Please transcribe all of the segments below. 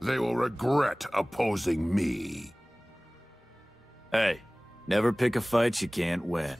They will regret opposing me. Hey, never pick a fight you can't win.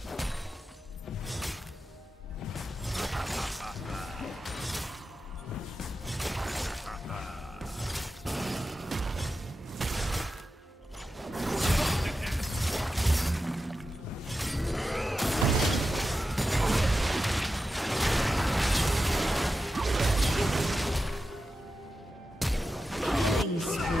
Red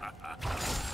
Ha ha ha ha!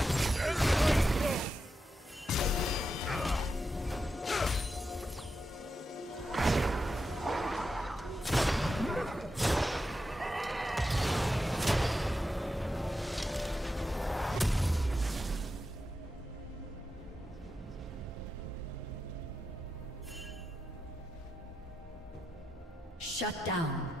Shut down.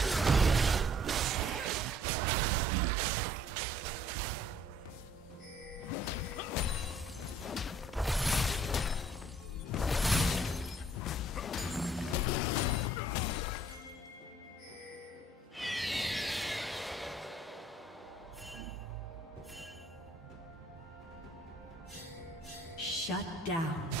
Shut down.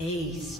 Aced.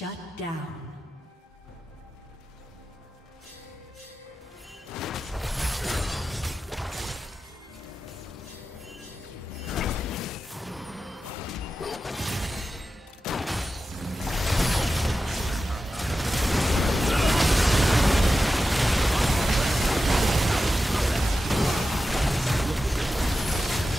Shut down.